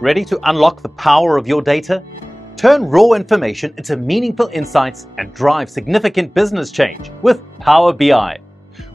Ready to unlock the power of your data? Turn raw information into meaningful insights and drive significant business change with Power BI.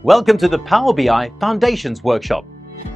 Welcome to the Power BI Foundations Workshop.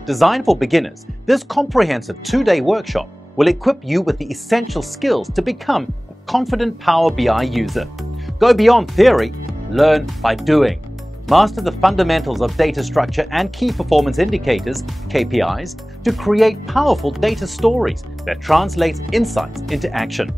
Designed for beginners, this comprehensive two-day workshop will equip you with the essential skills to become a confident Power BI user. Go beyond theory, learn by doing. Master the fundamentals of data structure and key performance indicators, KPIs, to create powerful data stories that translates insights into action.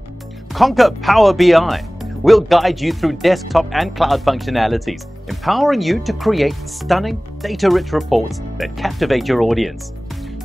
Conquer Power BI. We'll guide you through desktop and cloud functionalities, empowering you to create stunning, data-rich reports that captivate your audience.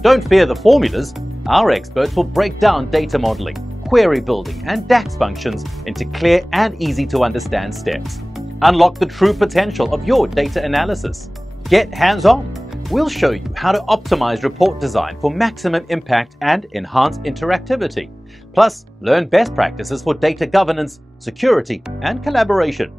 Don't fear the formulas. Our experts will break down data modeling, query building, and DAX functions into clear and easy to understand steps. Unlock the true potential of your data analysis. Get hands-on. We'll show you how to optimize report design for maximum impact and enhance interactivity. Plus, learn best practices for data governance, security, and collaboration.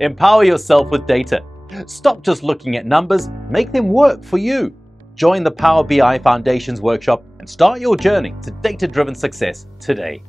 Empower yourself with data. Stop just looking at numbers, make them work for you. Join the Power BI Foundations workshop and start your journey to data driven success today.